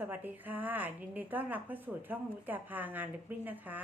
สวัสดีค่ะ ยินดีต้อนรับเข้าสู่ช่องรู้จะพางานลิบบิ้นนะคะ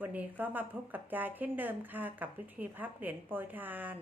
วันนี้ก็มาพบกับจาเช่นเดิมค่ะ กับวิธีพับเหรียญโปรยทาน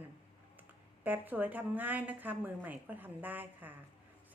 แบบสวยทำง่ายนะคะ มือใหม่ก็ทำได้ค่ะ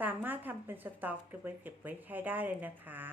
สามารถทำเป็นสต็อกเก็บไว้เก็บไว้ใช้ได้เลยนะคะ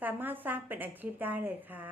สามารถสร้างเป็นอาชีพได้เลยค่ะ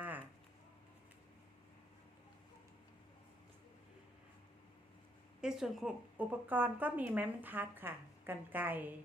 ในส่วนของอุปกรณ์ก็มีไม้บรรทัดค่ะกันไก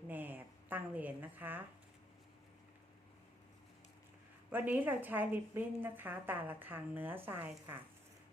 แหนบตังเหรียญนะคะ วันนี้เราใช้ริบบิ้นนะคะ ตาละคังเนื้อทรายค่ะ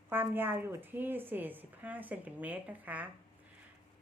ความยาวอยู่ที่ 45เซนติเมตรนะคะ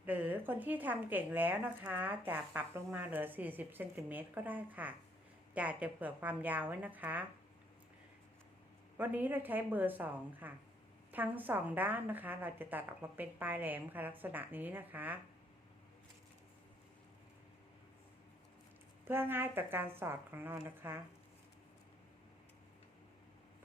หรือคนที่ทำเก่งแล้วนะคะ จะปรับลงมาเหลือ 40เซนติเมตรก็ได้ค่ะจะจะเผื่อความยาวไว้นะคะ วันนี้เราใช้เบอร์ 2 ค่ะ ทั้งสองด้านนะคะ เราจะตัดออกมาเป็นปลายแหลมค่ะ ลักษณะนี้นะคะเพื่อง่ายต่อการสอดของเรานะคะ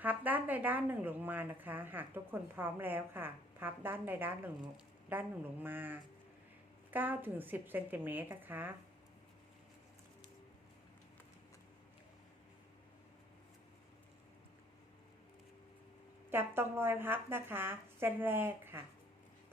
พับด้านใดด้านหนึ่งลงมานะคะ หากทุกคนพร้อมแล้วค่ะ พับด้านใดด้านหนึ่งด้านหนึ่งลงมา9ถึง10เซนติเมตรนะคะจับตรงรอยพับนะคะ เส้นแรกค่ะ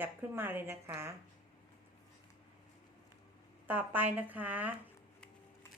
จับขึ้นมาเลยนะคะ ต่อไปนะคะ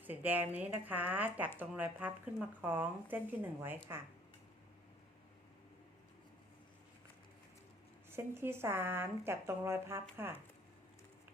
สีแดงนี้นะคะ จับตรงรอยพับขึ้นมาคล้องเส้นที่หนึ่งไว้ค่ะ เส้นที่สามจับตรงรอยพับค่ะ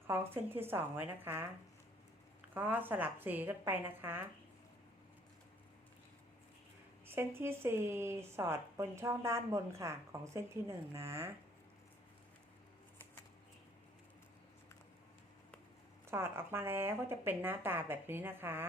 คล้องเส้นที่สองไว้นะคะ ก็สลับสีกันไปนะคะ เส้นที่สี่สอดบนช่องด้านบนค่ะ ของเส้นที่หนึ่งนะสอดออกมาแล้วก็จะเป็นหน้าตาแบบนี้นะคะ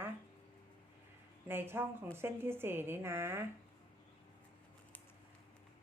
ในช่องของเส้นที่สี่นี้นะ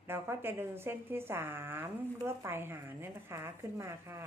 เราก็จะดึงเส้นที่สามรวบปลายหางเนี่ยนะคะขึ้นมาค่ะ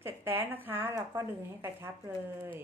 เสร็จแล้วนะคะเราก็ดึงให้กระชับเลย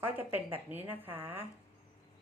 ก็จะเป็นแบบนี้นะคะ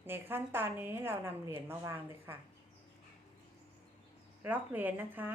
ในขั้นตอนนี้เรานำเหรียญมาวางเลยค่ะ ล็อกเหรียญนะคะ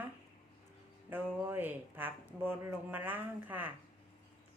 โดยพับบนลงมาล่างค่ะ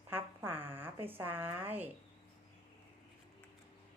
พับขวาไปซ้าย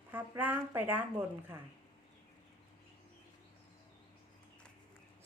พับล่างไปด้านบนค่ะ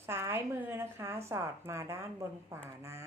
ซ้ายมือนะคะ สอดมาด้านบนขวานะ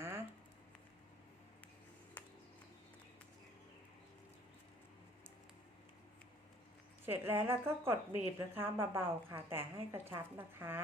เสร็จแล้วเราก็กดบีบนะคะเบาๆค่ะ แต่ให้กระชับนะคะ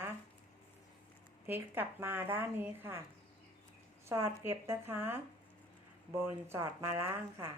พลิกกลับมาด้านนี้ค่ะ อดเก็บนะคะ บนสอดมาล่างค่ะ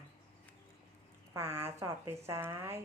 ขวาสอดไปซ้าย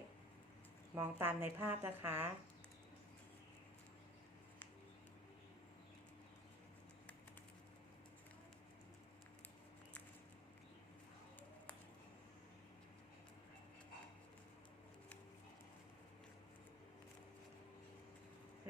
มองตามในภาพนะคะ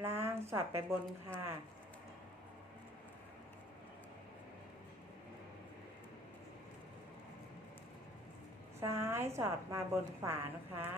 ล่างสอดไปบนค่ะ ซ้ายสอดมาบนขวานะคะ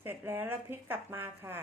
เสร็จแล้วแล้วพลิกกลับมาค่ะ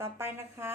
ต่อไปนะคะ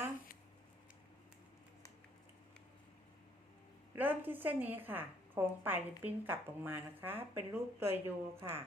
เริ่มที่เส้นนี้ค่ะ โค้งปลายริบบิ้นกลับลงมานะคะ เป็นรูปตัวยูค่ะ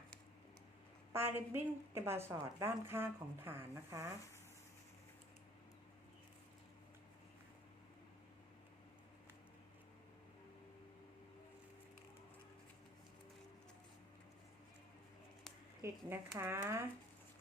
ปลายริบบิ้นจะมาสอดด้านข้างของฐานนะคะ ผิดนะคะ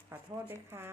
ขอโทษด้วยค่ะ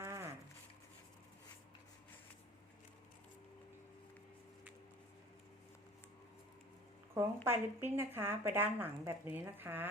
ค้งปลายลิปปิ้นนะคะ ไปด้านหลังแบบนี้นะคะ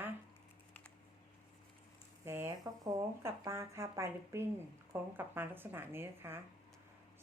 แล้วก็โค้งกลับมาค่ะปลายลิปปิ้นโค้งกลับมาลักษณะนี้นะคะ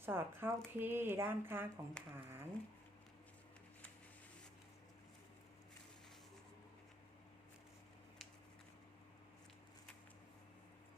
สอดเข้าที่ด้านข้างของฐาน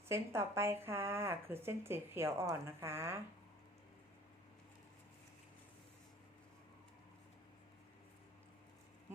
เส้นต่อไปค่ะ คือเส้นสีเขียวอ่อนนะคะ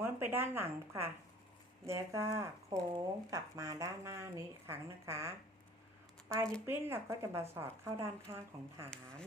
ม้วนไปด้านหลังค่ะ แล้วก็โค้งกลับมาด้านหน้านี้อีกครั้งนะคะ ปลายริบบิ้นเราก็จะมาสอดเข้าด้านข้างของฐาน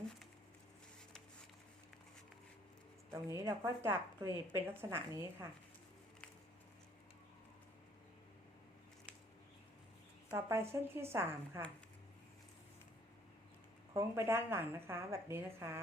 ตรงนี้เราก็จับกรีดเป็นลักษณะนี้ค่ะ ต่อไปเส้นที่สามค่ะ โค้งไปด้านหลังนะคะ แบบนี้นะคะ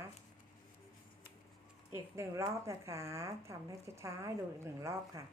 อีกหนึ่งรอบนะคะทำให้ช้าๆดูอีกหนึ่งรอบค่ะ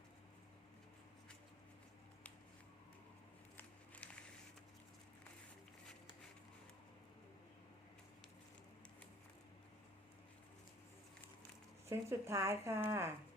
เส้นสุดท้ายค่ะ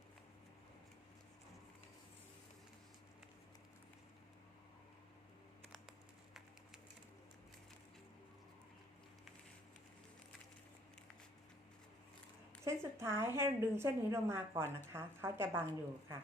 ส้นสุดท้ายให้ดึงเส้นนี้ลงมาก่อนนะคะ เขาจะบังอยู่ค่ะ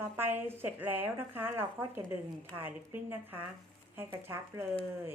ต่อไปเสร็จแล้วนะคะ เราก็จะดึงถ่ายริบบิ้นนะคะ ให้กระชับเลย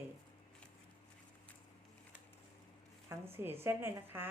ทั้งสี่เส้นเลยนะคะ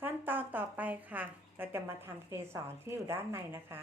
ขั้นตอนต่อไปค่ะ เราจะมาทำเกสรที่อยู่ด้านในนะคะ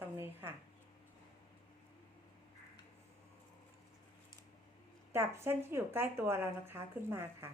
ตรงนี้ค่ะ จับเส้นที่อยู่ใกล้ตัวเรานะคะขึ้นมาค่ะ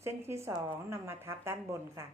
เส้นที่สองนำมาทับด้านบนค่ะ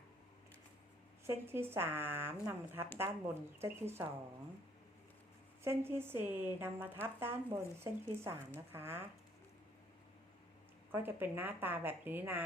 เส้นที่สามนำมาทับด้านบนเส้นที่สองเส้นที่สี่นำมาทับด้านบนเส้นที่สามนะคะ ก็จะเป็นหน้าตาแบบนี้นะ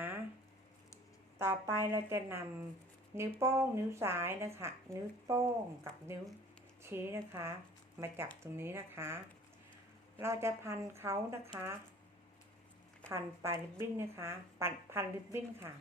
ต่อไปเราจะนำนิ้วโป้งนิ้วซ้ายนะคะ นิ้วโป้งกับนิ้วชี้นะคะ มาจับตรงนี้นะคะ เราจะพันเขานะคะ พันปลายริบบิ้นนะคะปันพันริบบิ้นค่ะ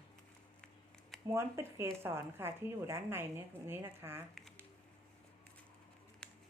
ม้วนป็นเกสรค่ะที่อยู่ด้านในเนี่ยนี้นะคะ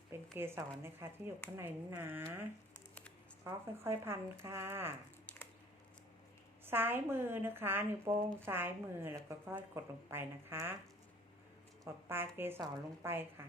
เป็นเกสรนะคะ ที่อยู่ข้างในนี้นะก็ค่อยๆพันค่ะ ซ้ายมือนะคะ นิ้วโป้งซ้ายมือแล้วก็ค่อยกดลงไปนะคะ กดปลายเกสรลงไปค่ะ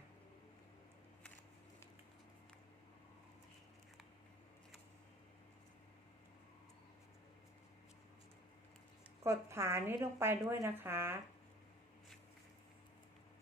กดฐานนี้ลงไปด้วยนะคะ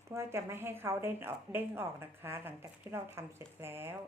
เพื่อจะไม่ให้เขาเด้งออกเด้งออกนะคะ หลังจากที่เราทำเสร็จแล้ว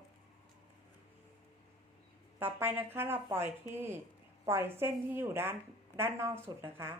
ต่อไปนะคะเราปล่อยที่ปล่อยเส้นที่อยู่ด้านด้านนอกสุดนะคะ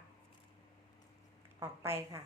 ออกไปค่ะ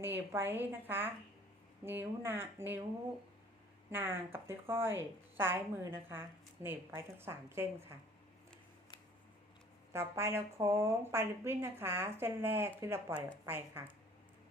หนีบไว้นะคะ นิ้วนานิ้วนางกับนิ้วก้อยซ้ายมือนะคะหนีบไว้ทั้งสามเส้นค่ะ ต่อไปเราโค้งปลายริบบิ้นนะคะ เส้นแรกที่เราปล่อยออกไปค่ะ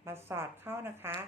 มาสอดเข้านะคะ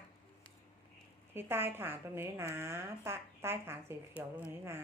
ที่ใต้ฐานตรงนี้นะใต้ใต้ฐานสีเขียวตรงนี้นะ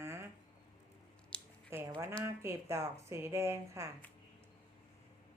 แต่ว่าหน้ากลีบดอกสีแดงค่ะ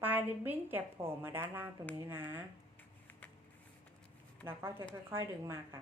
ปลายริบบิ้นจะโผล่มาด้านล่างตรงนี้นะแล้วก็จะค่อยๆดึงมาค่ะ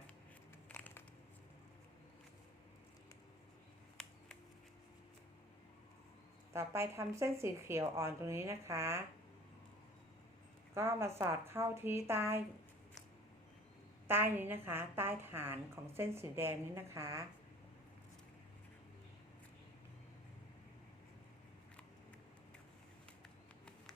ต่อไปทำเส้นสีเขียวอ่อนตรงนี้นะคะ ก็มาสอดเข้าที่ใต้ ใต้นี้นะคะ ใต้ฐานของเส้นสีแดงนี้นะคะ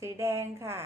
สีแดงค่ะ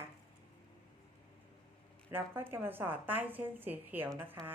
เราก็จะมาสอดใต้เส้นสีเขียวนะคะ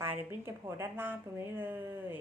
ปลายริบบิ้นจะโผล่ด้านล่างตรงนี้เลย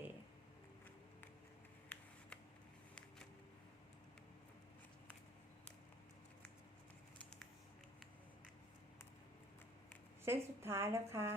เส้นสุดท้ายแล้วค่ะ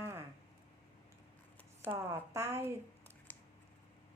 สอดใต้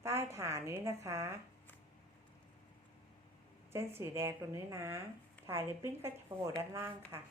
ใต้ฐานนี้นะคะ เส้นสีแดงตรงนี้นะ ถ่ายริบบิ้นก็จะโผล่ด้านล่างค่ะ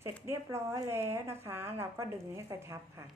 เสร็จเรียบร้อยแล้วนะคะ เราก็ดึงให้กระชับค่ะ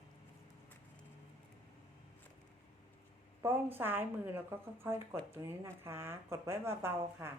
โป้งซ้ายมือเราก็ค่อยๆกดตรงนี้นะคะ กดไว้เบาๆค่ะ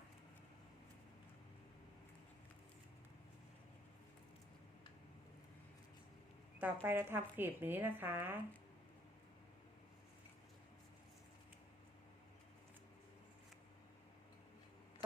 ตต่อไปเราทำกลีบนี้นะคะ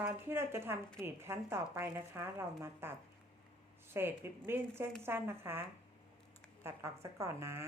ตอนที่เราจะทำกรีบชั้นต่อไปนะคะ เรามาตัดเศษริบบิ้นเส้นสั้นนะคะ ตัดออกซะก่อนนะ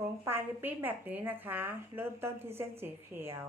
ผงปลายริบบิ้นแบบนี้นะคะ เริ่มต้นที่เส้นสีเขียว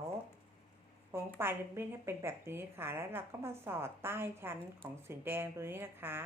ผงปลายริบบิ้นให้เป็นแบบนี้ค่ะ แล้วเราก็มาสอดใต้ชั้นของสีแดงตรงนี้นะคะ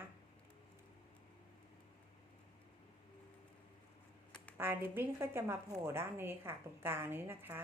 ปลายริบบิ้นก็จะมาโผล่ด้านนี้ค่ะ ตรงกลางนี้นะคะ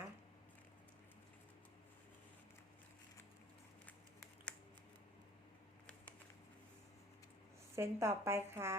เส้นต่อไปค่ะ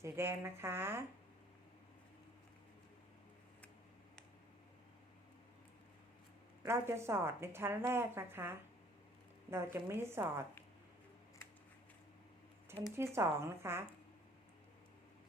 สีแดงนะคะ เราจะสอดในชั้นแรกนะคะ เราจะไม่สอด ชั้นที่สองนะคะ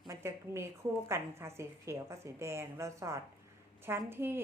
มันจะมีคู่กันค่ะสีเขียวกับสีแดง เราสอดชั้นที่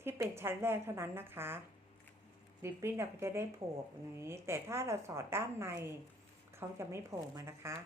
ที่เป็นชั้นแรกเท่านั้นนะคะริบบิ้นเราก็จะได้โผล่อย่างนี้ แต่ถ้าเราสอดด้านในเขาจะไม่โผล่มานะคะ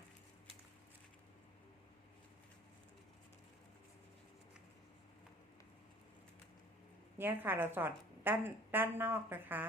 เนี่ยค่ะเราสอด ด้านด้านนอกนะคะ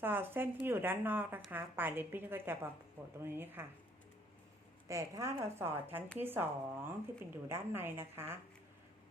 สอดเส้นที่อยู่ด้านนอกนะคะ ปลายริบบิ้นก็จะมาโผล่ตรงนี้ค่ะ แต่ถ้าเราสอดชั้นที่สองที่เป็นอยู่ด้านในนะคะ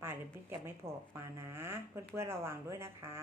ปลายริบบิ้นจะไม่โผล่ออกมานะ เพื่อนๆระวังด้วยนะคะ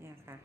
เนี่ยค่ะ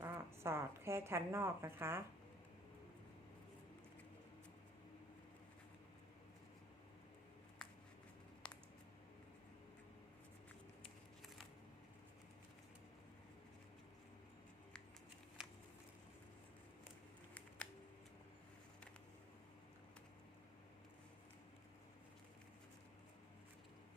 ก็สอดแค่ชั้นนอกนะคะ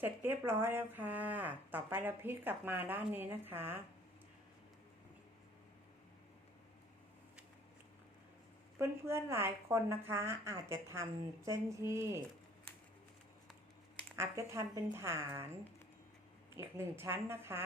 เสร็จเรียบร้อยแล้วค่ะ ต่อไปเราพลิกกลับมาด้านนี้นะคะ เพื่อนๆหลายคนนะคะ อาจจะทำเส้นที่ อาจจะทำเป็นฐานอีกหนึ่งชั้นนะคะ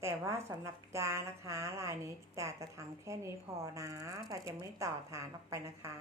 แต่ว่าสำหรับจานะคะ ลายนี้จาจะทำแค่นี้พอนะเราจะไม่ต่อฐานออกไปนะคะ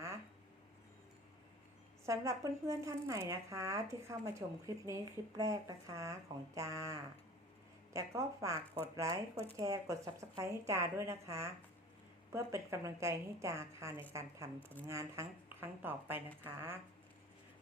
สำหรับเพื่อนๆท่านไหนนะคะ ที่เข้ามาชมคลิปนี้คลิปแรกนะคะของจาจะก็ฝากกดไลค์กดแชร์กด subscribe ให้จาด้วยนะคะ เพื่อเป็นกำลังใจให้จาค่ะในการทำผลงานทั้งครั้งต่อไปนะคะ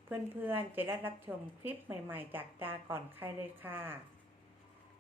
เพื่อนๆจะได้รับชมคลิปใหม่ๆ จากจาก่อนใครเลยค่ะ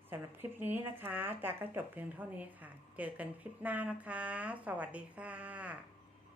สำหรับคลิปนี้นะคะจาก็จบเพียงเท่านี้ค่ะ เจอกันคลิปหน้านะคะ สวัสดีค่ะ